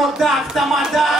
Montar, tá mandado.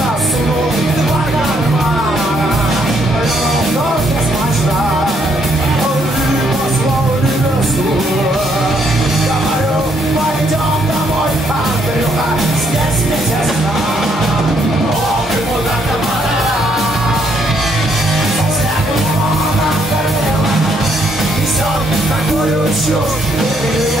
your face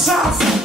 Shots.